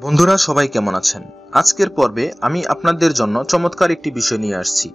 বন্ধুরা, সবাই কেমন আছেন? আজকের পর্বে আমি আপনাদের জন্য চমৎকার একটি বিষয় নিয়ে আসছি।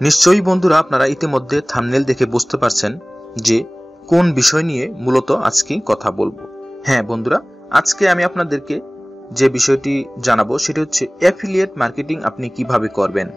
নিশ্চয়ই বন্ধুরা, আপনারা ইতিমধ্যে থামনেল দেখে বুঝতে পারছেন যে কোন বিষয় নিয়ে মূলত আজকে কথা বলব। হ্যাঁ বন্ধুরা, আজকে আমি আপনাদেরকে যে বিষয়টি জানাব সেটি হচ্ছে অ্যাফিলিয়েট মার্কেটিং আপনি কীভাবে করবেন।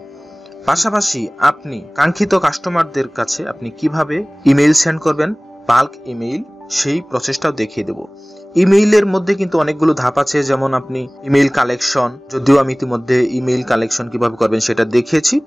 পাশাপাশি আপনি কাঙ্ক্ষিত কাস্টমারদের কাছে আপনি কীভাবে ইমেইল সেন্ড করবেন বাল্ক ইমেইল সেই প্রসেসটাও দেখিয়ে দেব। ইমেইলের মধ্যে কিন্তু অনেকগুলো ধাপ আছে, যেমন আপনি ইমেইল কালেকশন, যদিও আমি ইতিমধ্যে ইমেইল কালেকশন কীভাবে করবেন সেটা দেখিয়েছি।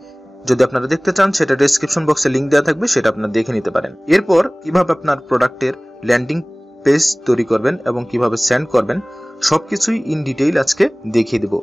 যদি আপনারা দেখতে চান, সেটা ডেসক্রিপশন বক্সে লিংক দেওয়া থাকবে, সেটা আপনারা দেখে নিতে পারেন। এরপর কীভাবে আপনার প্রোডাক্টের ল্যান্ডিং পেজ তৈরি করবেন এবং কীভাবে সেন্ড করবেন, সবকিছুই ইন ডিটেইল আজকে দেখিয়ে দেব।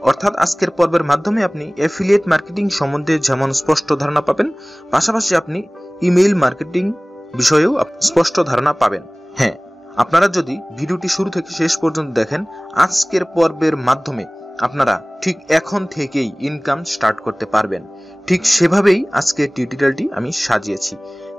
অর্থাৎ আজকের পর্বের মাধ্যমে আপনি অ্যাফিলিয়েট মার্কেটিং সম্বন্ধে যেমন স্পষ্ট ধারণা পাবেন, পাশাপাশি আপনি ইমেইল মার্কেটিং বিষয়েও স্পষ্ট ধারণা পাবেন। হ্যাঁ আপনারা যদি ভিডিওটি শুরু থেকে শেষ পর্যন্ত দেখেন, আজকের পর্বের মাধ্যমে আপনারা ঠিক এখন থেকেই ইনকাম স্টার্ট করতে পারবেন। ঠিক সেভাবেই আজকের টিউটোরিয়ালটি আমি সাজিয়েছি।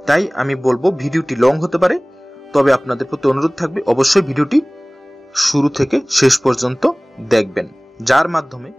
তাই আমি বলব ভিডিওটি লং হতে পারে, তবে আপনাদের প্রতি অনুরোধ থাকবে অবশ্যই ভিডিওটি শুরু থেকে শেষ পর্যন্ত দেখবেন, যার মাধ্যমে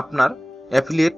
আপনার অ্যাফিলিয়েট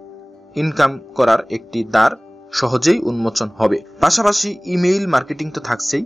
ইনকাম করার একটি দ্বার সহজেই উন্মোচন হবে। পাশাপাশি ইমেইল মার্কেটিং তো থাকছেই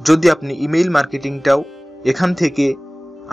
যদি আপনি ইমেইল মার্কেটিংটাও এখান থেকে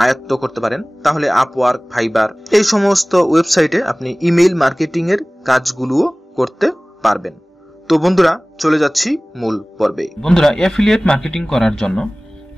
আয়ত্ত করতে পারেন, তাহলে আপওয়ার্ক ফাইবার এই সমস্ত ওয়েবসাইটে আপনি ইমেইল মার্কেটিং এর কাজগুলোও করতে পারবেন। তো বন্ধুরা, চলে যাচ্ছি মূল পর্বে। বন্ধুরা অ্যাফিলিয়েট মার্কেটিং করার জন্য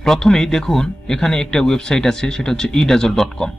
প্রথমেই দেখুন, এখানে একটা ওয়েবসাইট আছে, সেটা হচ্ছে ইডাজল ডট কম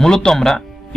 মূলত আমরা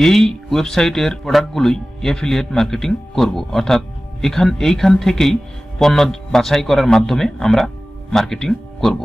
এই ওয়েবসাইটের প্রোডাক্টগুলোই অ্যাফিলিয়েট মার্কেটিং করব। অর্থাৎ এখান, এইখান থেকেই পণ্য বাছাই করার মাধ্যমে আমরা মার্কেটিং করব।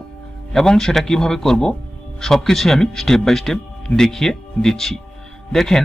এবং সেটা কীভাবে করব, সবকিছুই আমি স্টেপ বাই স্টেপ দেখিয়ে দিচ্ছি। দেখেন,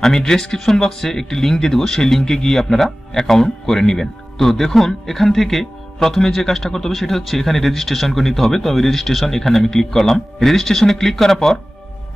আমি ডেসক্রিপশন বক্সে একটি লিঙ্ক দিয়ে দেবো, সেই লিঙ্কে গিয়ে আপনারা অ্যাকাউন্ট করে নেবেন। তো দেখুন, এখান থেকে প্রথমে যে কাজটা করতে হবে সেটা হচ্ছে এখানে রেজিস্ট্রেশন করে নিতে হবে। তো রেজিস্ট্রেশন এখানে আমি ক্লিক করলাম। রেজিস্ট্রেশনে ক্লিক করার পর,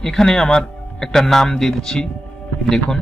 এখানে আমার একটা নাম দিয়ে দিচ্ছি। দেখুন।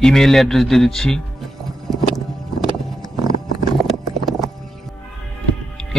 ইমেল অ্যাড্রেস দিয়ে দিচ্ছি।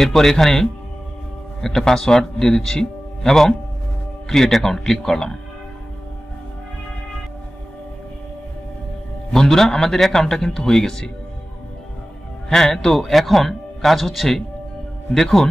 এরপর এখানে একটা পাসওয়ার্ড দিয়ে দিচ্ছি এবং ক্রিয়েট অ্যাকাউন্ট ক্লিক করলাম। বন্ধুরা, আমাদের অ্যাকাউন্টটা কিন্তু হয়ে গেছে। হ্যাঁ তো এখন কাজ হচ্ছে, দেখুন,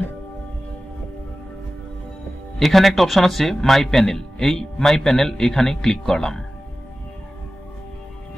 এখানে একটা অপশন আছে মাই প্যানেল এই মাই প্যানেল এখানে ক্লিক করলাম।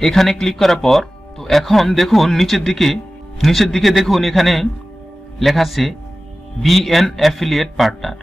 এখানে ক্লিক করার পর, তো এখন দেখুন, নিচের দিকে নিচের দিকে দেখুন, এখানে লেখা আছে বিএন অ্যাফিলিয়েট পার্টনার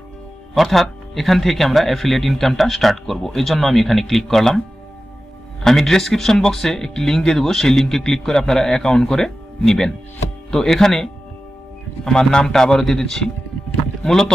অর্থাৎ এখান থেকে আমরা অ্যাফিলিয়েট ইনকামটা স্টার্ট করব। এই জন্য আমি এখানে ক্লিক করলাম। আমি ডেসক্রিপশন বক্সে একটি লিঙ্ক দিয়ে দেবো। সেই লিঙ্কে ক্লিক করে আপনারা অ্যাকাউন্ট করে নেবেন। তো এখানে আমার নামটা আবারও দিয়ে দিচ্ছি। মূলত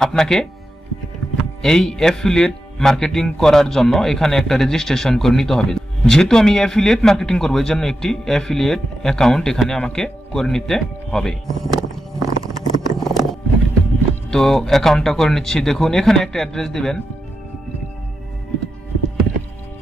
আপনাকে এই অ্যাফিলিয়েট মার্কেটিং করার জন্য এখানে একটা রেজিস্ট্রেশন করে নিতে হবে। যেহেতু আমি অ্যাফিলিয়েট মার্কেটিং করব এই জন্য একটি অ্যাফিলিয়েট অ্যাকাউন্ট এখানে আমাকে করে নিতে হবে। তো অ্যাকাউন্টটা করে নিচ্ছি। দেখুন, এখানে একটা অ্যাড্রেস দিবেন।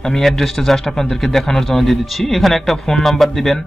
আমি অ্যাড্রেসটা জাস্ট আপনাদেরকে দেখানোর জন্য দিয়ে দিচ্ছি। এখানে একটা ফোন নাম্বার দিবেন।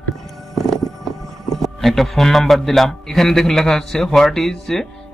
একটা ফোন নাম্বার দিলাম। এখানে দেখুন লেখা আছে হোয়াট ইজ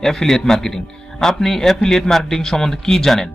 অ্যাফিলিয়েট মার্কেটিং আপনি অ্যাফিলিয়েট মার্কেটিং সম্বন্ধে কি জানেন?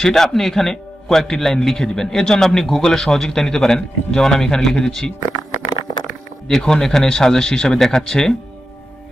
সেটা আপনি এখানে কয়েকটি লাইন লিখে দিবেন। এর জন্য আপনি গুগলের সহযোগিতা নিতে পারেন। যেমন আমি এখানে লিখে দিচ্ছি, দেখুন এখানে সাজেস্ট হিসাবে দেখাচ্ছে।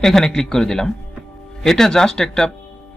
এখানে ক্লিক করে দিলাম। এটা জাস্ট একটা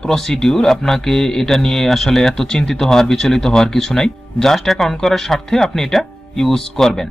প্রসিডিউর আপনাকে এটা নিয়ে আসলে এত চিন্তিত হওয়ার, বিচলিত হওয়ার কিছু নাই। জাস্ট অ্যাকাউন্ট করার স্বার্থে আপনি এটা ইউজ করবেন।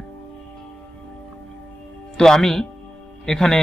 তো আমি এখানে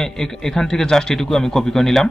এখান থেকে জাস্ট এটুকু আমি কপি করে নিলাম।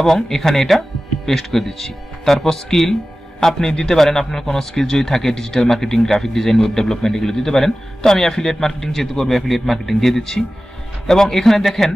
এবং এখানে এটা পেস্ট করে দিচ্ছি। তারপর স্কিল আপনি দিতে পারেন, আপনার কোনো স্কিল যদি থাকে digital marketing graphic design web development এগুলো দিতে পারেন। তো আমি অ্যাফিলিয়েট মার্কেটিং যেহেতু করব অ্যাফিলিয়েট মার্কেটিং দিয়ে দিচ্ছি। এবং এখানে দেখেন,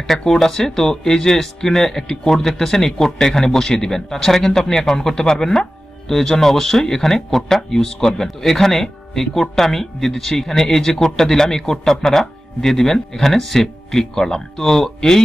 একটা কোড আছে, তো এই যে স্ক্রিনে একটি কোড দেখতেছেন, এই কোডটা এখানে বসিয়ে দিবেন। তাছাড়া কিন্তু আপনি অ্যাকাউন্ট করতে পারবেন না, তো এর জন্য অবশ্যই এখানে কোডটা ইউজ করবেন। তো এখানে এই কোডটা আমি দিয়ে দিচ্ছি। এখানে এই যে কোডটা দিলাম, এই কোডটা আপনারা দিয়ে দিবেন। এখানে সেভ ক্লিক করলাম। তো এই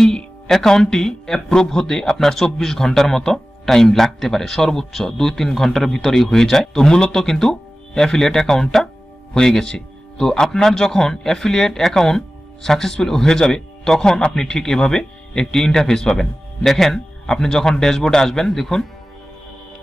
অ্যাকাউন্টটি অ্যাপ্রুভ হতে আপনার চব্বিশ ঘণ্টার মতো টাইম লাগতে পারে, সর্বোচ্চ দুই তিন ঘণ্টার ভিতরেই হয়ে যায়। তো মূলত কিন্তু অ্যাফিলিয়েট অ্যাকাউন্টটা হয়ে গেছে। তো আপনার যখন অ্যাফিলিয়েট অ্যাকাউন্ট সাকসেসফুল হয়ে যাবে, তখন আপনি ঠিক এভাবে একটি ইন্টারফেস পাবেন। দেখেন, আপনি যখন ড্যাশবোর্ডে আসবেন, দেখুন,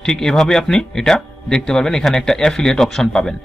ঠিক এভাবে আপনি এটা দেখতে পারবেন, এখানে একটা অ্যাফিলিয়েট অপশন পাবেন।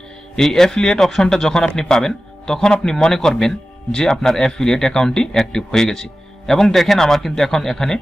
এই অ্যাফিলিয়েট অপশনটা যখন আপনি পাবেন, তখন আপনি মনে করবেন যে আপনার অ্যাফিলিয়েট অ্যাকাউন্টটি অ্যাক্টিভ হয়ে গেছে। এবং দেখেন, আমার কিন্তু এখন এখানে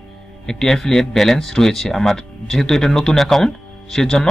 একটি অ্যাফিলিয়েট ব্যালেন্স রয়েছে আমার। যেহেতু এটা নতুন অ্যাকাউন্ট সেজন্য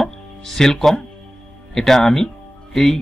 সেলকম এটা আমি, এই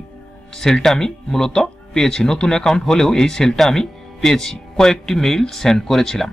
সেলটা আমি মূলত পেয়েছি। নতুন অ্যাকাউন্ট হলেও এই সেলটা আমি পেয়েছি। কয়েকটি মেইল সেন্ড করেছিলাম।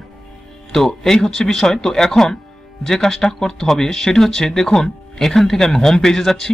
তো এই হচ্ছে বিষয়। তো এখন যে কাজটা করতে হবে, সেটি হচ্ছে দেখুন, এখান থেকে আমি হোম পেজে যাচ্ছি।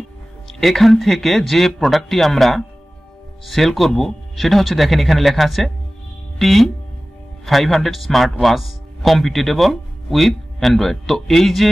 এখান থেকে যে প্রোডাক্টটি আমরা সেল করব, সেটা হচ্ছে দেখেন এখানে লেখা আছে T five hundred smart watch compatible with Android. তো এই যে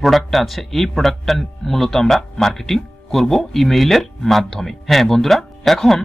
প্রোডাক্টটা আছে, এই প্রোডাক্টটা মূলত আমরা মার্কেটিং করব ইমেইলের মাধ্যমে। হ্যাঁ বন্ধুরা, এখন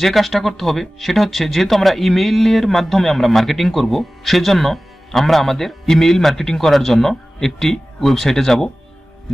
যে কাজটা করতে হবে সেটা হচ্ছে, যেহেতু আমরা ইমেইলের মাধ্যমে আমরা মার্কেটিং করব, সেজন্য আমরা আমাদের ইমেইল মার্কেটিং করার জন্য একটি ওয়েবসাইটে যাব।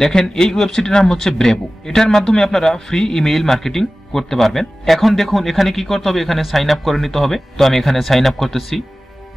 দেখেন, এই ওয়েবসাইটের নাম হচ্ছে ব্রেবো। এটার মাধ্যমে আপনারা ফ্রি ইমেইল মার্কেটিং করতে পারবেন। এখন দেখুন, এখানে কি করতে হবে? এখানে সাইন আপ করে নিতে হবে। তো আমি এখানে সাইন আপ করতেছি।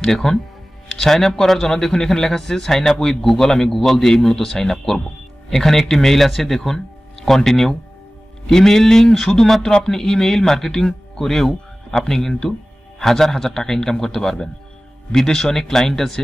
দেখুন সাইন আপ করার জন্য দেখুন এখানে লেখা আছে সাইন আপ উইথ গুগল আমি গুগল দিয়ে মূলত সাইন আপ করব। এখানে একটি মেইল আছে, দেখুন কন্টিনিউ ইমেইলিং শুধুমাত্র আপনি ইমেইল মার্কেটিং করেও আপনি কিন্তু হাজার হাজার টাকা ইনকাম করতে পারবেন। বিদেশে অনেক ক্লায়েন্ট আছে,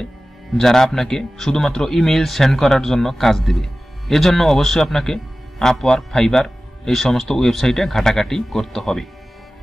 যারা আপনাকে শুধুমাত্র ইমেইল সেন্ড করার জন্য কাজ দেবে। এজন্য অবশ্যই আপনাকে আপওয়ার্ক ফাইবার এই সমস্ত ওয়েবসাইটে ঘাটাঘাটি করতে হবে।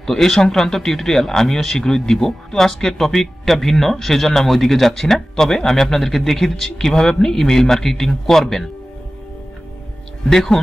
তো এই সংক্রান্ত টিউটোরিয়াল আমিও শীঘ্রই দিব। তো আজকে টপিকটা ভিন্ন, সেজন্য আমি ওইদিকে যাচ্ছি না। তবে আমি আপনাদেরকে দেখিয়ে দিচ্ছি কীভাবে আপনি ইমেইল মার্কেটিং করবেন। দেখুন,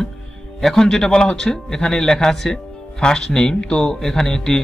এখন যেটা বলা হচ্ছে, এখানে লেখা আছে ফার্স্ট নেম তো এখানে একটি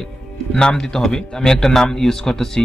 নাম দিতে হবে। আমি একটা নাম ইউজ করতেছি।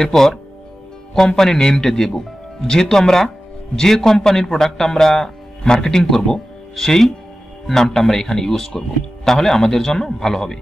এরপর কোম্পানি নেমটা দেব। যেহেতু আমরা যে কোম্পানির প্রোডাক্ট আমরা মার্কেটিং করব, সেই নামটা আমরা এখানে ইউজ করব। তাহলে আমাদের জন্য ভালো হবে।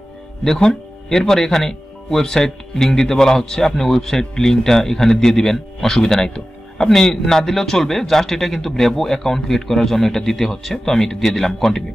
দেখুন, এরপর এখানে ওয়েবসাইট লিঙ্ক দিতে বলা হচ্ছে। আপনি ওয়েবসাইট লিঙ্কটা এখানে দিয়ে দিবেন, অসুবিধা নাই তো। আপনি না দিলেও চলবে জাস্ট এটা কিন্তু ব্রেভো অ্যাকাউন্ট ক্রিয়েট করার জন্য এটা দিতে হচ্ছে। তো আমি এটা দিয়ে দিলাম কন্টিনিউ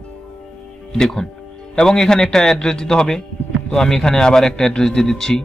দেখুন, এবং এখানে একটা অ্যাড্রেস দিতে হবে। তো আমি এখানে আবার একটা অ্যাড্রেস দিয়ে দিচ্ছি।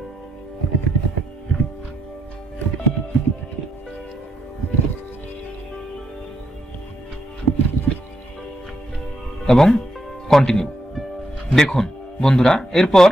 এবং কন্টিনিউ দেখুন, বন্ধুরা, এরপর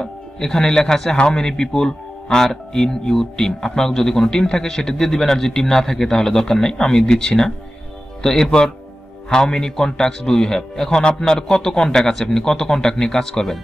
এখানে লেখা আছে how many people are in your team আপনার যদি কোনো টিম থাকে, সেটা দিয়ে দিবেন, আর যদি টিম না থাকে, তাহলে দরকার নাই, আমি দিচ্ছি না। তো এরপর how many contacts do you have এখন আপনার কত কন্ট্যাক্ট আছে? আপনি কত কন্ট্যাক্ট নিয়ে কাজ করবেন?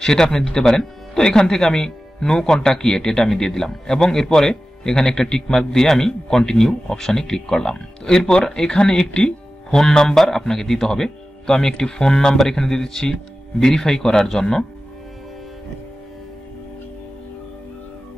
সেটা আপনি দিতে পারেন। তো এখান থেকে আমি নো কন্ট্যাক্ট ইয়েট এটা আমি দিয়ে দিলাম। এবং এরপরে এখানে একটা টিক মার্ক দিয়ে আমি কন্টিনিউ অপশনে ক্লিক করলাম। এরপর এখানে একটি ফোন নাম্বার আপনাকে দিতে হবে। তো আমি একটি ফোন নাম্বার এখানে দিয়ে দিচ্ছি ভেরিফাই করার জন্য।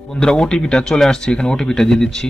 বন্ধুরা ওটিপিটা চলে আসছে, এখানে ওটিপিটা দিয়ে দিচ্ছি।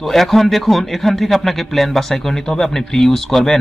তো এখন দেখুন, এখান থেকে আপনাকে প্ল্যান বাছাই করে নিতে হবে, আপনি ফ্রি ইউজ করবেন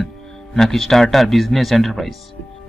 নাকি স্টার্টার বিজনেস এন্টারপ্রাইজ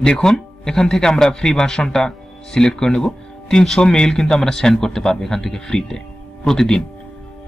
দেখুন, এখান থেকে আমরা ফ্রি ভার্সনটা সিলেক্ট করে নেব। তিনশো মেইল কিন্তু আমরা সেন্ড করতে পারব এখান থেকে ফ্রিতে প্রতিদিন।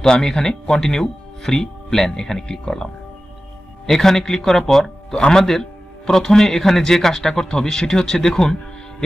তো আমি এখানে কন্টিনিউ ফ্রি প্ল্যান এখানে ক্লিক করলাম। এখানে ক্লিক করার পর, তো আমাদের প্রথমে এখানে যে কাজটা করতে হবে সেটি হচ্ছে দেখুন,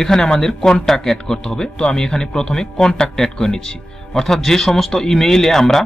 এখানে আমাদের কন্ট্যাক্ট অ্যাড করতে হবে। তো আমি এখানে প্রথমে কন্ট্যাক্ট অ্যাড করে নিচ্ছি। অর্থাৎ যে সমস্ত ইমেইলে আমরা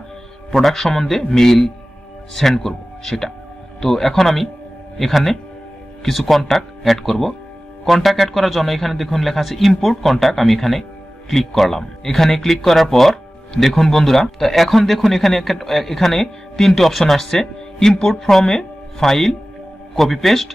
প্রোডাক্ট সম্বন্ধে মেইল সেন্ড করব সেটা। তো এখন আমি এখানে কিছু কন্ট্যাক্ট অ্যাড করব। কন্ট্যাক্ট অ্যাড করার জন্য এখানে দেখুন লেখা আছে ইম্পোর্ট কন্ট্যাক্ট আমি এখানে ক্লিক করলাম। এখানে ক্লিক করার পর, দেখুন বন্ধুরা, তো এখন দেখুন এখানে এখানে তিনটে অপশন আসছে। Import from a file copy paste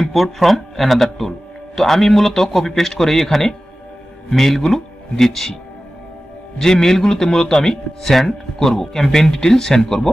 import from another tool তো আমি মূলত কপি পেস্ট করেই এখানে মেইলগুলো দিচ্ছি। যে মেইলগুলোতে মূলত আমি সেন্ড করব ক্যাম্পেইন ডিটেল সেন্ড করব।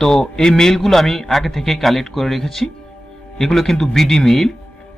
তো এই মেইলগুলো আমি আগে থেকে কালেক্ট করে রেখেছি। এগুলো কিন্তু বিডি মেইল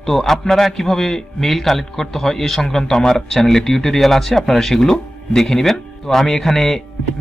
তো আপনারা কীভাবে মেইল কালেক্ট করতে হয় এ সংক্রান্ত আমার চ্যানেলে টিউটোরিয়াল আছে, আপনারা সেগুলো দেখে নেবেন। তো আমি এখানে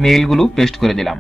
মেইলগুলো পেস্ট করে দিলাম।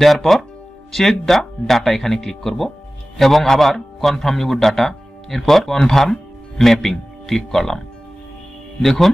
দেওয়ার পর চেক দ্য ডাটা এখানে ক্লিক করব এবং আবার কনফার্ম ইউর ডাটা এরপর কনফার্ম ম্যাপিং ক্লিক করলাম। দেখুন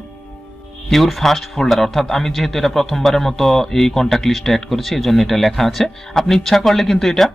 ইউর ফার্স্ট ফোল্ডার অর্থাৎ আমি যেহেতু এটা প্রথমবারের মতো এই কন্ট্যাক্ট লিস্টে অ্যাড করেছি এই জন্য এটা লেখা আছে। আপনি ইচ্ছা করলে কিন্তু এটা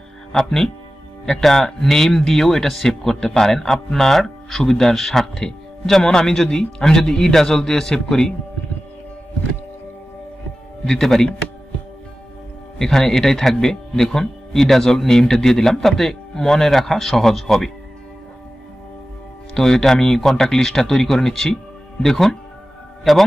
আপনি একটা নেম দিয়েও এটা সেভ করতে পারেন। আপনার সুবিধার স্বার্থে। যেমন আমি যদি আমি যদি ই ডাজল দিয়ে সেভ করি, দিতে পারি। এখানে এটাই থাকবে। দেখুন, ই ডাজল নেমটা দিয়ে দিলাম, তাতে মনে রাখা সহজ হবে। তো এটা আমি কন্ট্যাক্ট লিস্টটা তৈরি করে নিচ্ছি। দেখুন, এবং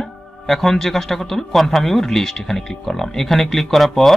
এখন যে কাজটা করতে হবে কনফার্ম ইউর লিস্ট এখানে ক্লিক করলাম। এখানে ক্লিক করার পর,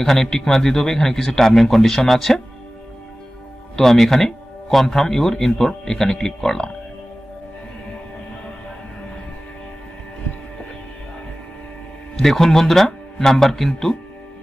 এখানে টিকমার দিয়ে দেবে, এখানে কিছু টার্ম এন্ড কন্ডিশন আছে। তো আমি এখানে কনফার্ম ইউর ইনপোর্ট এখানে ক্লিক করলাম। দেখুন বন্ধুরা নাম্বার কিন্তু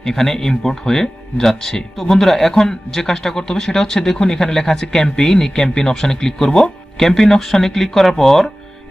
এখানে ইম্পোর্ট হয়ে যাচ্ছে। তো বন্ধুরা, এখন যে কাজটা করতে হবে সেটা হচ্ছে দেখুন, এখানে লেখা আছে ক্যাম্পেইন এই ক্যাম্পেইন অপশনে ক্লিক করব। ক্যাম্পেইন অপশনে ক্লিক করার পর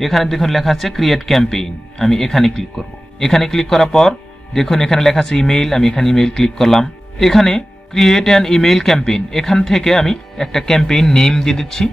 এখানে দেখুন লেখা আছে ক্রিয়েট ক্যাম্পেইন আমি এখানে ক্লিক করব। এখানে ক্লিক করার পর দেখুন, এখানে লেখা আছে ইমেইল আমি এখানে ইমেইল ক্লিক করলাম। এখানে ক্রিয়েট অ্যান ইমেইল ক্যাম্পেইন এখান থেকে আমি একটা ক্যাম্পেইন নেম দিয়ে দিচ্ছি।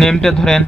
নেমটা ধরেন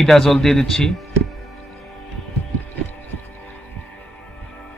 ইডাজল দিয়ে দিচ্ছি।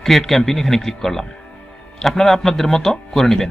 ক্রিয়েট ক্যাম্পেইন এখানে ক্লিক করলাম। আপনারা আপনাদের মতো করে নেবেন।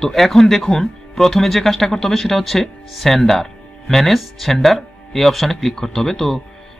তো এখন দেখুন, প্রথমে যে কাজটা করতে হবে সেটা হচ্ছে সেন্ডার ম্যানেজ সেন্ডার এই অপশানে ক্লিক করতে হবে। তো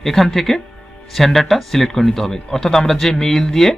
এখান থেকে সেন্ডারটা সিলেক্ট করে নিতে হবে। অর্থাৎ আমরা যে মেইল দিয়ে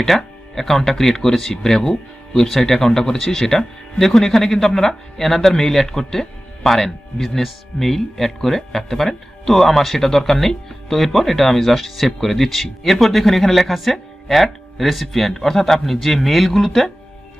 এটা অ্যাকাউন্টটা ক্রিয়েট করেছি ব্রেভু ওয়েবসাইট অ্যাকাউন্টটা করেছি সেটা। দেখুন, এখানে কিন্তু আপনারা অ্যানাদার মেইল অ্যাড করতে পারেন। বিজনেস মেইল অ্যাড করে রাখতে পারেন। তো আমার সেটা দরকার নেই। তো এরপর এটা আমি জাস্ট সেভ করে দিচ্ছি। এরপর দেখুন, এখানে লেখা আছে অ্যাড রেসিপিয়েন্ট অর্থাৎ আপনি যে মেইলগুলোতে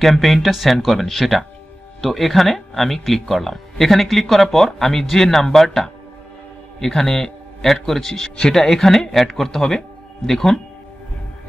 ক্যাম্পেইনটা সেন্ড করবেন সেটা। তো এখানে আমি ক্লিক করলাম। এখানে ক্লিক করার পর আমি যে নাম্বারটা এখানে অ্যাড করেছি, সেটা এখানে অ্যাড করতে হবে। দেখুন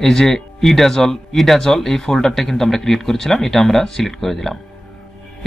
এই যে ইডাজল ইডাজল, এই ফোল্ডারটা কিন্তু আমরা ক্রিয়েট করেছিলাম, এটা আমরা সিলেক্ট করে দিলাম।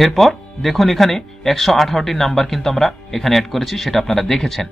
এরপর দেখুন এখানে একশো আঠারোটি নাম্বার কিন্তু আমরা এখানে অ্যাড করেছি, সেটা আপনারা দেখেছেন।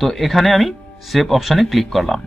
তো এখানে আমি সেভ অপশনে ক্লিক করলাম।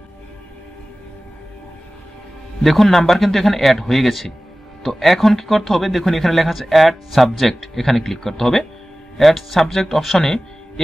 দেখুন নাম্বার কিন্তু এখানে অ্যাড হয়ে গেছে। তো এখন কি করতে হবে? দেখুন এখানে লেখা আছে অ্যাড সাবজেক্ট এখানে ক্লিক করতে হবে। অ্যাড সাবজেক্ট অপশনে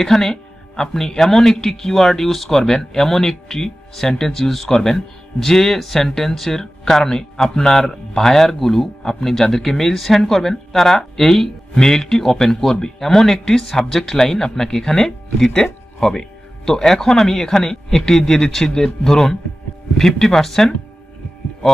এখানে আপনি এমন একটি কিওয়ার্ড ইউজ করবেন, এমন একটি সেন্টেন্স ইউজ করবেন যে সেন্টেন্সের কারণে আপনার ভায়ারগুলো আপনি যাদেরকে মেইল সেন্ড করবেন, তারা এই মেইলটি ওপেন করবে। এমন একটি সাবজেক্ট লাইন আপনাকে এখানে দিতে হবে। তো এখন আমি এখানে একটি দিয়ে দিচ্ছি ধরুন ফিফটি পার্সেন্ট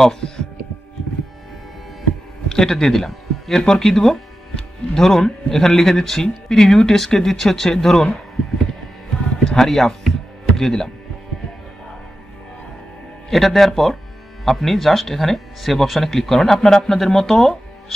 অফ এটা দিয়ে দিলাম। এরপর কি দিব? ধরুন, এখানে লিখে দিচ্ছি প্রিভিউ টেস্টকে দিচ্ছি হচ্ছে, ধরুন হারি আপ দিয়ে দিলাম। এটা দেওয়ার পর আপনি জাস্ট এখানে সেভ অপশনে ক্লিক করবেন। আপনারা আপনাদের মতো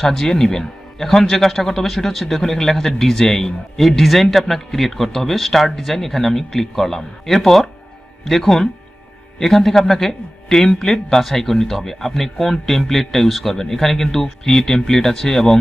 সাজিয়ে নেবেন। এখন যে কাজটা করতে হবে সেটা হচ্ছে দেখুন, এখানে লেখা আছে ডিজাইন এই ডিজাইনটা আপনাকে ক্রিয়েট করতে হবে। স্টার্ট ডিজাইন এখানে আমি ক্লিক করলাম। এরপর দেখুন, এখান থেকে আপনাকে টেমপ্লেট বাছাই করে নিতে হবে। আপনি কোন টেমপ্লেটটা ইউজ করবেন? এখানে কিন্তু ফ্রি টেমপ্লেট আছে এবং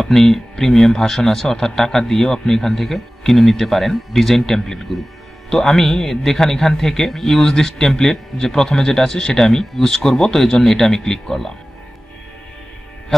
আপনি প্রিমিয়াম ভার্সন আছে, অর্থাৎ টাকা দিয়েও আপনি এখান থেকে কিনে নিতে পারেন ডিজাইন টেমপ্লেটগুলো তো আমি দেখান এখান থেকে ইউজ দিস টেমপ্লেট যে প্রথমে যেটা আছে সেটা আমি ইউজ করব, তো এই জন্য এটা আমি ক্লিক করলাম।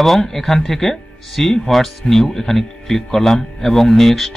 এবং এখান থেকে সি হোয়াটস নিউ এখানে ক্লিক করলাম, এবং নেক্সট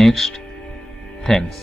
নেক্সট থ্যাংকস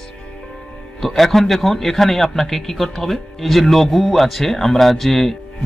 তো এখন দেখুন, এখানে আপনাকে কি করতে হবে? এই যে লঘু আছে, আমরা যে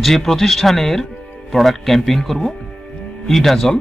যে প্রতিষ্ঠানের প্রোডাক্ট ক্যাম্পেইন করব ইডাজল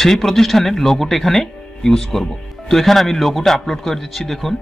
সেই প্রতিষ্ঠানের লোগোটা এখানে ইউজ করব। তো এখানে আমি লোগোটা আপলোড করে দিচ্ছি, দেখুন।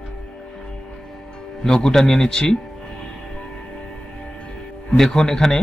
লোগোটা নিয়ে নিচ্ছি। দেখুন, এখানে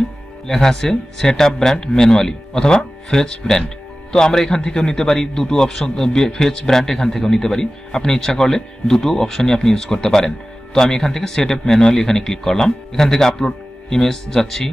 লেখা আছে সেট আপ ব্র্যান্ড ম্যানুয়ালি অথবা ফেচ ব্র্যান্ড তো আমরা এখান থেকেও নিতে পারি দুটো অপশন ফেচ ব্র্যান্ড এখান থেকেও নিতে পারি। আপনি ইচ্ছা করলে দুটো অপশনই আপনি ইউজ করতে পারেন। তো আমি এখান থেকে সেট আপ ম্যানুয়ালি এখানে ক্লিক করলাম। এখান থেকে আপলোড ইমেজ যাচ্ছি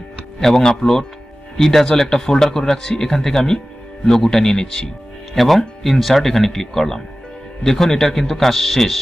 এবং আপলোড ইডাজল একটা ফোল্ডার করে রাখছি। এখান থেকে আমি লোগোটা নিয়ে নিচ্ছি এবং ইনসার্ট এখানে ক্লিক করলাম। দেখুন, এটার কিন্তু কাজ শেষ।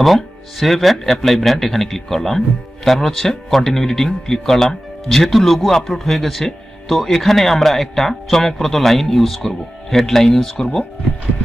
এবং সেভ অ্যান্ড অ্যাপ্লাই ব্র্যান্ড এখানে ক্লিক করলাম। তারপর হচ্ছে কন্টিনিউ এডিটিং ক্লিক করলাম। যেহেতু লোগো আপলোড হয়ে গেছে, তো এখানে আমরা একটা চমকপ্রদ লাইন ইউজ করব। হেড লাইন ইউজ করব।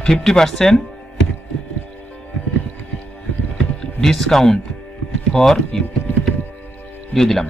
Fifty percent discount for you দিয়ে দিলাম।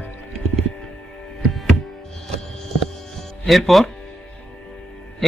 এরপর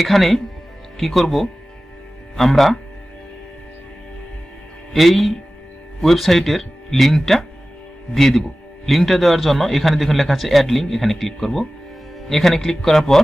এখানে কি করব? আমরা এই ওয়েবসাইটের লিঙ্কটা দিয়ে দিব। লিঙ্কটা দেওয়ার জন্য এখানে দেখুন লেখা আছে অ্যাড লিঙ্ক এখানে ক্লিক করব। এখানে ক্লিক করার পর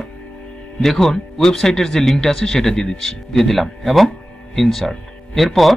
দেখুন ওয়েবসাইটের যে লিঙ্কটা আছে সেটা দিয়ে দিচ্ছি, দিয়ে দিলাম এবং ইনসার্ট এরপর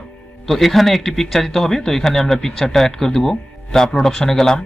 তো এখানে একটি পিকচার দিতে হবে, তো এখানে আমরা পিকচারটা অ্যাড করে দেবো। তো আপলোড অপশনে গেলাম।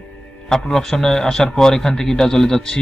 আপলোড অপশনে আসার পর এখান থেকে চলে যাচ্ছি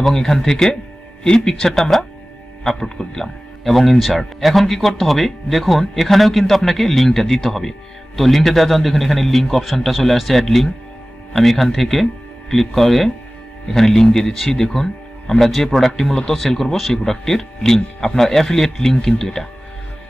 এবং এখান থেকে এই পিকচারটা আমরা আপলোড করে দিলাম এবং ইনসার্ট এখন কি করতে হবে? দেখুন, এখানেও কিন্তু আপনাকে লিঙ্কটা দিতে হবে। তো লিঙ্কটা দেওয়ার জন্য দেখুন এখানে লিঙ্ক অপশনটা চলে আসছে অ্যাড লিঙ্ক আমি এখান থেকে ক্লিক করে এখানে লিঙ্ক দিয়ে দিচ্ছি। দেখুন, আমরা যে প্রোডাক্টটি মূলত সেল করব, সেই প্রোডাক্টের লিঙ্ক আপনার অ্যাফিলিয়েট লিঙ্ক কিন্তু এটা।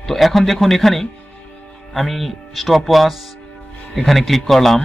তো এখন দেখুন এখানে আমি স্টপ ওয়াচ এখানে ক্লিক করলাম।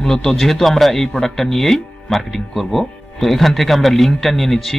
মূলত যেহেতু আমরা এই প্রোডাক্টটা নিয়েই মার্কেটিং করব, তো এখান থেকে আমরা লিঙ্কটা নিয়ে নিচ্ছি।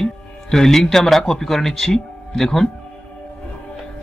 তো এই লিঙ্কটা আমরা কপি করে নিচ্ছি। দেখুন,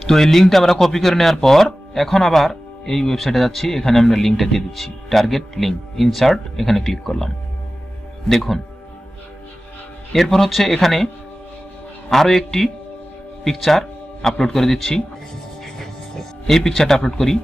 তো এই লিঙ্কটা আমরা কপি করে নেওয়ার পর এখন আবার এই ওয়েবসাইটে যাচ্ছি, এখানে আমরা লিঙ্কটা দিয়ে দিচ্ছি। টার্গেট লিঙ্ক ইনসার্ট এখানে ক্লিক করলাম। দেখুন, এরপর হচ্ছে এখানে আরও একটি পিকচার আপলোড করে দিচ্ছি। এই পিকচারটা আপলোড করি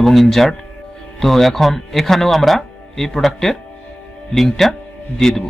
এবং ইনজার্ট তো এখন এখানেও আমরা এই প্রোডাক্টের লিঙ্কটা দিয়ে দেব।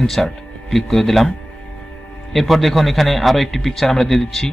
ইনসার্ট ক্লিক করে দিলাম। এরপর দেখুন, এখানে আরও একটি পিকচার আমরা দিয়ে দিচ্ছি।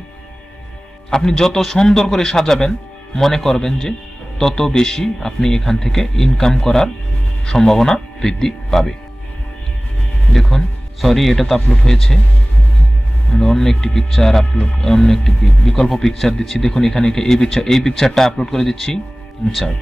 আপনি যত সুন্দর করে সাজাবেন, মনে করবেন যে তত বেশি আপনি এখান থেকে ইনকাম করার সম্ভাবনা বৃদ্ধি পাবে। দেখুন সরি এটা তো আপলোড হয়েছে অন্য একটি পিকচার আপলোড অন্য একটি বিকল্প পিকচার দিচ্ছি। দেখুন, এখানে এই পিকচার এই পিকচারটা আপলোড করে দিচ্ছি ইনসার্ট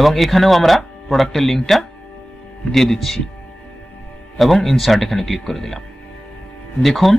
এবং এখানেও আমরা প্রোডাক্টের লিঙ্কটা দিয়ে দিচ্ছি। এবং ইনসার্ট এখানে ক্লিক করে দিলাম। দেখুন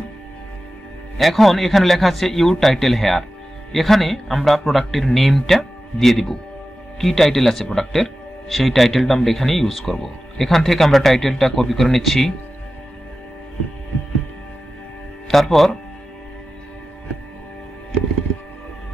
এখন এখানে লেখা আছে ইউ টাইটেল হেয়ার এখানে আমরা প্রোডাক্টের নেমটা দিয়ে দিব। কি টাইটেল আছে প্রোডাক্টের সেই টাইটেলটা আমরা এখানে ইউজ করব। এখান থেকে আমরা টাইটেলটা কপি করে নিচ্ছি। তারপর,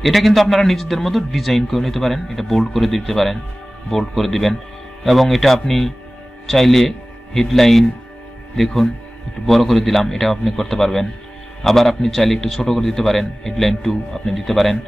এটা কিন্তু আপনারা নিজেদের মতো ডিজাইন করে নিতে পারেন। এটা বোল্ড করে দিতে পারেন। বোল্ড করে দিবেন। এবং এটা আপনি চাইলে হেডলাইন দেখুন, একটু বড় করে দিলাম। এটা আপনি করতে পারবেন। আবার আপনি চাইলে একটু ছোট করে দিতে পারেন হেডলাইন টু আপনি দিতে পারেন।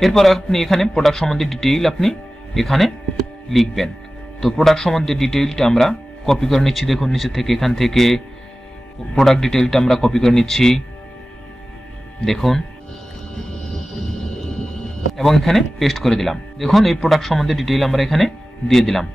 এরপর আপনি এখানে প্রোডাক্ট সম্বন্ধে ডিটেইল আপনি এখানে লিখবেন। তো প্রোডাক্ট সম্বন্ধে ডিটেইলটা আমরা কপি করে নিচ্ছি। দেখুন, নিচে থেকে, এখান থেকে প্রোডাক্ট ডিটেইলটা আমরা কপি করে নিচ্ছি। দেখুন। এবং এখানে পেস্ট করে দিলাম। দেখুন, এই প্রোডাক্ট সম্বন্ধে ডিটেইল আমরা এখানে দিয়ে দিলাম।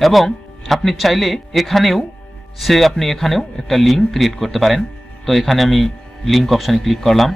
এবং আপনি চাইলে এখানেও সে আপনি এখানেও একটা লিঙ্ক ক্রিয়েট করতে পারেন। তো এখানে আমি লিঙ্ক অপশানে ক্লিক করলাম।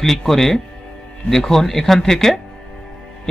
ক্লিক করে দেখুন, এখান থেকে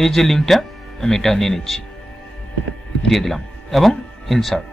এই যে লিঙ্কটা আমি এটা নিয়ে নিচ্ছি। দিয়ে দিলাম এবং ইনসার্ট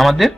আমাদের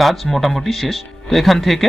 কাজ মোটামুটি শেষ। তো এখান থেকে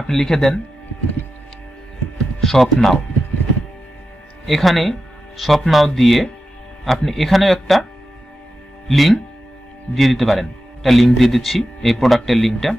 আপনি লিখে দেন শপ নাও এখানে শপ নাও দিয়ে আপনি এখানেও একটা লিঙ্ক দিয়ে দিতে পারেন। একটা লিঙ্ক দিয়ে দিচ্ছি, এই প্রোডাক্টের লিঙ্কটা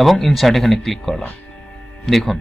এবং ইনসার্ট এখানে ক্লিক করলাম। দেখুন,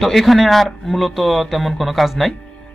তো এখানে আর মূলত তেমন কোনো কাজ নাই।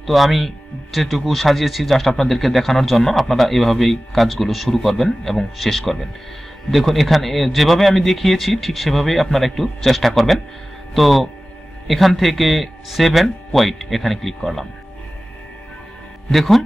তো আমি যেটুকু সাজিয়েছি জাস্ট আপনাদেরকে দেখানোর জন্য, আপনারা এভাবেই কাজগুলো শুরু করবেন এবং শেষ করবেন। দেখুন, এখানে যেভাবে আমি দেখিয়েছি, ঠিক সেভাবেই আপনারা একটু চেষ্টা করবেন। তো এখান থেকে সেভ অ্যান্ড এখানে ক্লিক করলাম। দেখুন,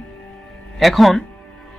এখন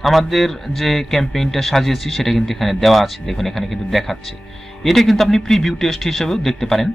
আমাদের যে ক্যাম্পেইনটা সাজিয়েছি, সেটা কিন্তু এখানে দেওয়া আছে। দেখুন, এখানে কিন্তু দেখাচ্ছে। এটা কিন্তু আপনি প্রিভিউ টেস্ট হিসেবেও দেখতে পারেন।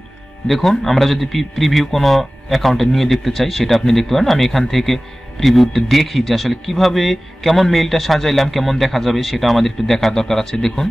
দেখুন, আমরা যদি প্রিভিউ কোনো অ্যাকাউন্টে নিয়ে দেখতে চাই, সেটা আপনি দেখতে পারেন। আমি এখান থেকে প্রিভিউটা দেখি যে আসলে কীভাবে, কেমন মেইলটা সাজাইলাম, কেমন দেখা যাবে, সেটা আমাদের একটু দেখার দরকার আছে। দেখুন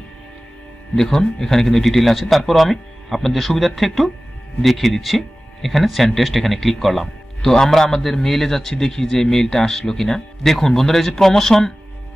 দেখুন, এখানে কিন্তু ডিটেল আছে। তারপর আমি আপনাদের সুবিধার্থে একটু দেখিয়ে দিচ্ছি। এখানে সেন্ড টেস্ট এখানে ক্লিক করলাম। তো আমরা আমাদের মেইলে যাচ্ছি, দেখি যে মেইলটা আসলো কিনা। দেখুন বন্ধুরা, এই যে প্রমোশন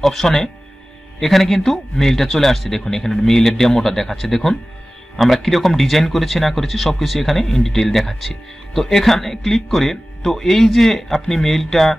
অপশনে এখানে কিন্তু মেইলটা চলে আসছে, দেখুন, এখানে মেইলের ডেমোটা দেখাচ্ছে, দেখুন। আমরা কীরকম ডিজাইন করেছি, না করেছি, সবকিছু এখানে ইন ডিটেল দেখাচ্ছে। তো এখানে ক্লিক করে, তো এই যে আপনি মেইলটা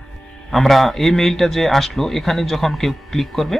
আমরা এই মেইলটা যে আসলো, এখানে যখন কেউ ক্লিক করবে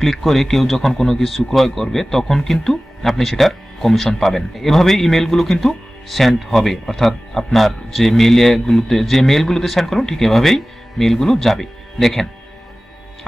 ক্লিক করে কেউ যখন কোনো কিছু ক্রয় করবে, তখন কিন্তু আপনি সেটার কমিশন পাবেন। এভাবেই ইমেলগুলো কিন্তু সেন্ড হবে, অর্থাৎ আপনার যে মেইলগুলোতে যে মেইলগুলোতে সেন্ড করুন, ঠিক এভাবেই মেইলগুলো যাবে। দেখেন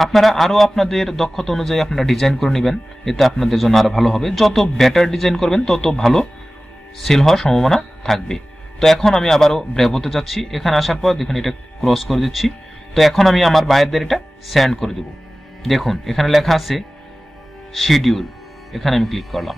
আপনারা আরও আপনাদের দক্ষতা অনুযায়ী আপনারা ডিজাইন করে নেবেন। এতে আপনাদের জন্য আরও ভালো হবে। যত বেটার ডিজাইন করবেন, তত ভালো সেল হওয়ার সম্ভাবনা থাকবে। তো এখন আমি আবারও ব্র্যাবোতে যাচ্ছি। এখানে আসার পর দেখুন এটা ক্রস করে দিচ্ছি। তো এখন আমি আমার বায়ারদের এটা স্যান্ড করে দেব। দেখুন, এখানে লেখা আছে শিডিউল এখানে আমি ক্লিক করলাম।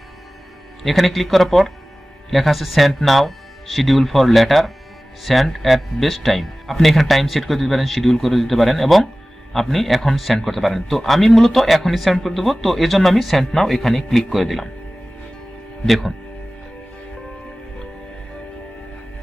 এখানে ক্লিক করার পর লেখা আছে send now schedule for later send at best time আপনি এখানে টাইম সেট করে দিতে পারেন শিডিউল করে দিতে পারেন এবং আপনি এখন সেন্ড করতে পারেন। তো আমি মূলত এখনই সেন্ড করে দেবো, তো এজন্য আমি সেন্ড নাও এখানে ক্লিক করে দিলাম। দেখুন।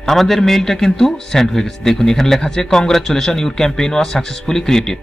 আমাদের মেইলটা কিন্তু সেন্ড হয়ে গেছে। দেখুন, এখানে লেখা আছে congratulation your campaign was successfully created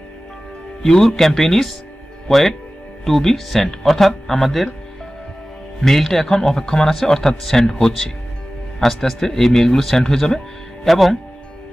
your campaign is wait to be send অর্থাৎ আমাদের মেইলটা এখন অপেক্ষমান আছে, অর্থাৎ সেন্ড হচ্ছে। আস্তে আস্তে এই মেইলগুলো সেন্ড হয়ে যাবে। এবং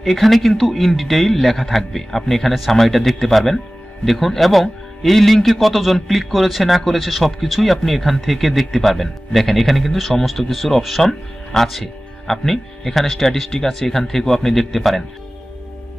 এখানে কিন্তু ইন ডিটেইল লেখা থাকবে। আপনি এখানে সামারিটা দেখতে পারবেন। দেখুন, এবং এই লিঙ্কে কতজন ক্লিক করেছে, না করেছে, সবকিছুই আপনি এখান থেকে দেখতে পারবেন। দেখেন, এখানে কিন্তু সমস্ত কিছুর অপশন আছে। আপনি এখানে স্ট্যাটিস্টিক আছে, এখান থেকেও আপনি দেখতে পারেন।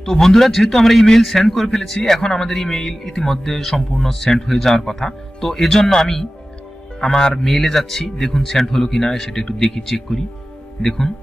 তো বন্ধুরা, যেহেতু আমরা ইমেইল সেন্ড করে ফেলেছি, এখন আমাদের ইমেইল ইতিমধ্যে সম্পূর্ণ সেন্ড হয়ে যাওয়ার কথা। তো এজন্য আমি আমার মেইলে যাচ্ছি। দেখুন সেন্ড হলো কিনা, সেটা একটু দেখি চেক করি। দেখুন,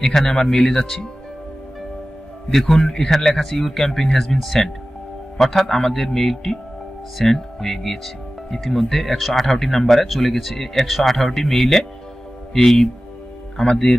এখানে আমার মেইলে যাচ্ছি। দেখুন, এখানে লেখা আছে your campaign has been sent অর্থাৎ আমাদের মেইলটি সেন্ড হয়ে গিয়েছে। ইতিমধ্যে একশো আঠারোটি নাম্বারে চলে গেছে। একশো আঠারোটি মেইলে এই আমাদের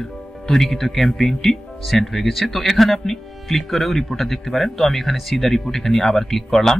তৈরিকৃত ক্যাম্পেইনটি সেন্ড হয়ে গেছে। তো এখানে আপনি ক্লিক করেও রিপোর্টটা দেখতে পারেন। তো আমি এখানে সিদা রিপোর্ট এখানে আবার ক্লিক করলাম।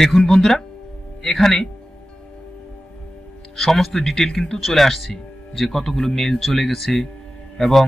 দেখুন বন্ধুরা, এখানে সমস্ত ডিটেল কিন্তু চলে আসছে। যে কতগুলো মেল চলে গেছে এবং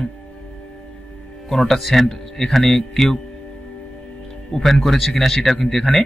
কোনটা সেন্ড এখানে কেউ ওপেন করেছে কিনা সেটা কিন্তু এখানে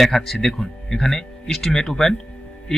দেখাচ্ছে। দেখুন, এখানে এস্টিমেট ওপেন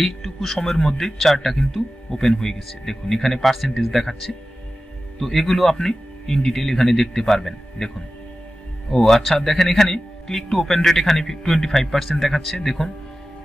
এইটুকু সময়ের মধ্যে চারটা কিন্তু ওপেন হয়ে গেছে। দেখুন, এখানে পার্সেন্টেজ দেখাচ্ছে। তো এগুলো আপনি ইন ডিটেল এখানে দেখতে পারবেন। দেখুন। ও আচ্ছা দেখেন এখানে ক্লিক টু ওপেন রেট এখানে টোয়েন্টি ফাইভ পার্সেন্ট দেখাচ্ছে। দেখুন,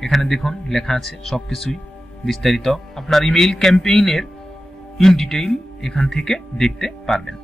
এখানে দেখুন, লেখা আছে সব কিছুই বিস্তারিত। আপনার ইমেইল ক্যাম্পেইনের ইন ডিটেইল এখান থেকে দেখতে পারবেন।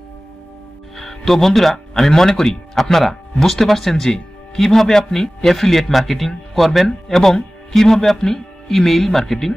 তো বন্ধুরা, আমি মনে করি আপনারা বুঝতে পারছেন যে কীভাবে আপনি অ্যাফিলিয়েট মার্কেটিং করবেন এবং কীভাবে আপনি ইমেইল মার্কেটিং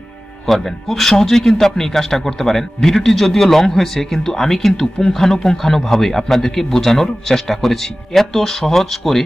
করবেন। খুব সহজেই কিন্তু আপনি এই কাজটা করতে পারেন। ভিডিওটি যদিও লং হয়েছে, কিন্তু আমি কিন্তু পুঙ্খানুপুঙ্খানুভাবে আপনাদেরকে বোঝানোর চেষ্টা করেছি। এত সহজ করে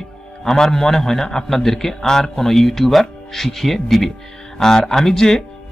আমার মনে হয় না আপনাদেরকে আর কোনো ইউটিউবার শিখিয়ে দিবে। আর আমি যে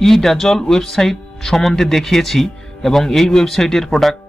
ই ডাজল ওয়েবসাইট সম্বন্ধে দেখিয়েছি এবং এই ওয়েবসাইটের প্রোডাক্ট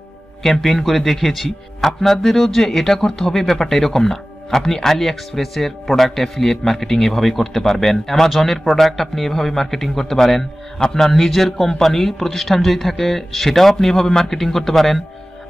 ক্যাম্পেইন করে দেখিয়েছি, আপনাদেরও যে এটা করতে হবে ব্যাপারটা এরকম না। আপনি আলি এক্সপ্রেসের প্রোডাক্ট অ্যাফিলিয়েট মার্কেটিং এভাবে করতে পারবেন, অ্যামাজনের প্রোডাক্ট আপনি এভাবে মার্কেটিং করতে পারেন, আপনার নিজের কোম্পানি প্রতিষ্ঠান যদি থাকে সেটাও আপনি এভাবে মার্কেটিং করতে পারেন।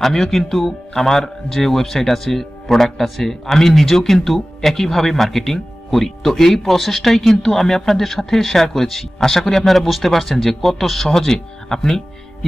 আমিও কিন্তু আমার যে ওয়েবসাইট আছে, প্রোডাক্ট আছে, আমি নিজেও কিন্তু একইভাবে মার্কেটিং করি। তো এই প্রসেসটাই কিন্তু আমি আপনাদের সাথে শেয়ার করেছি। আশা করি আপনারা বুঝতে পারছেন যে কত সহজে আপনি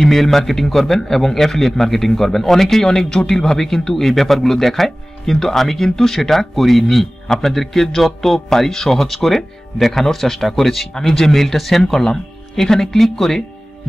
ইমেল মার্কেটিং করবেন এবং অ্যাফিলিয়েট মার্কেটিং করবেন। অনেকেই অনেক জটিল ভাবে কিন্তু এই ব্যাপারগুলো দেখায়, কিন্তু আমি কিন্তু সেটা করিনি। আপনাদেরকে যত পারি সহজ করে দেখানোর চেষ্টা করেছি। আমি যে মেইলটা সেন্ড করলাম, এখানে ক্লিক করে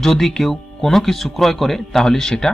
যদি কেউ কোনো কিছু ক্রয় করে, তাহলে সেটা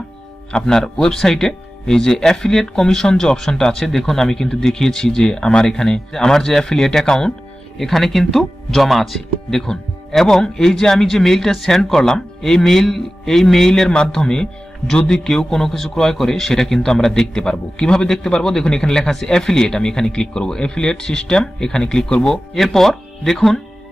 আপনার ওয়েবসাইটে, এই যে অ্যাফিলিয়েট কমিশন যে অপশনটা আছে, দেখুন আমি কিন্তু দেখিয়েছি যে আমার এখানে, আমার যে অ্যাফিলিয়েট অ্যাকাউন্ট এখানে কিন্তু জমা আছে, দেখুন। এবং এই যে আমি যে মেইলটা সেন্ড করলাম, এই মেইল এই মেইলের মাধ্যমে যদি কেউ কোনো কিছু ক্রয় করে, সেটা কিন্তু আমরা দেখতে পারব। কীভাবে দেখতে পারব? দেখুন, এখানে লেখা আছে অ্যাফিলিয়েট আমি এখানে ক্লিক করব। অ্যাফিলিয়েট সিস্টেম এখানে ক্লিক করব। এরপর, দেখুন,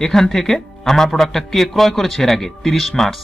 এখান থেকে আমার প্রোডাক্টটা কে ক্রয় করেছে এর আগে? তিরিশ মার্চ।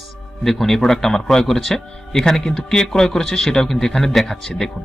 দেখুন, এই প্রোডাক্ট আমার ক্রয় করেছে। এখানে কিন্তু কে ক্রয় করেছে, সেটাও কিন্তু এখানে দেখাচ্ছে, দেখুন।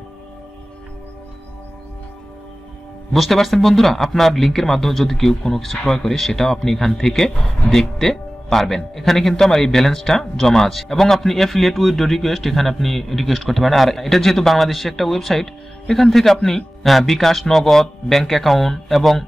বুঝতে পারছেন বন্ধুরা? আপনার লিঙ্কের মাধ্যমে যদি কেউ কোনো কিছু ক্রয় করে, সেটাও আপনি এখান থেকে দেখতে পারবেন। এখানে কিন্তু আমার এই ব্যালেন্সটা জমা আছে। এবং আপনি অ্যাফিলিয়েট উইথ রিকোয়েস্ট এখানে আপনি রিকোয়েস্ট করতে পারেন। আর এটা যেহেতু বাংলাদেশে একটা ওয়েবসাইট এখান থেকে আপনি বিকাশ, নগদ ব্যাংক অ্যাকাউন্ট এবং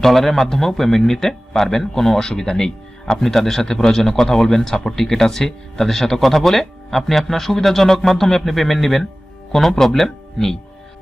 ডলারের মাধ্যমেও পেমেন্ট নিতে পারবেন। কোনো অসুবিধা নেই। আপনি তাদের সাথে প্রয়োজনে কথা বলবেন সাপোর্ট টিকিট আছে, তাদের সাথে কথা বলে আপনি আপনার সুবিধাজনক মাধ্যমে আপনি পেমেন্ট নেবেন। কোনো প্রবলেম নেই।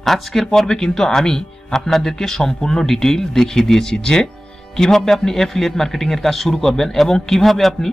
আজকের পর্বে কিন্তু আমি আপনাদেরকে সম্পূর্ণ ডিটেইল দেখিয়ে দিয়েছি যে কীভাবে আপনি অ্যাফিলিয়েট মার্কেটিংয়ের কাজ শুরু করবেন এবং কীভাবে আপনি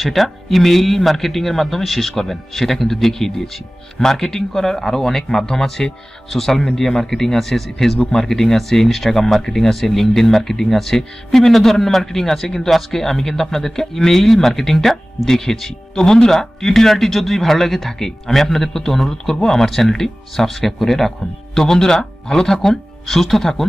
সেটা ইমেইল মার্কেটিং এর মাধ্যমে শেষ করবেন, সেটা কিন্তু দেখিয়ে দিয়েছি। মার্কেটিং করার আরও অনেক মাধ্যম আছে, সোশ্যাল মিডিয়া মার্কেটিং আছে, ফেসবুক মার্কেটিং আছে, ইনস্টাগ্রাম মার্কেটিং আছে লিঙ্কডিন মার্কেটিং আছে, বিভিন্ন ধরনের মার্কেটিং আছে, কিন্তু আজকে আমি কিন্তু আপনাদেরকে ইমেইল মার্কেটিংটা দেখিয়েছি। তো বন্ধুরা, টিউটোরিয়ালটি যদি ভালো লাগে থাকে, আমি আপনাদের প্রতি অনুরোধ করব আমার চ্যানেলটি সাবস্ক্রাইব করে রাখুন। তো বন্ধুরা, ভালো থাকুন, সুস্থ থাকুন,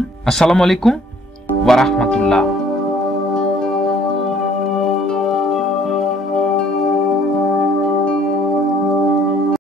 আসসালামু আলাইকুম, ওয়া রাহমাতুল্লাহ।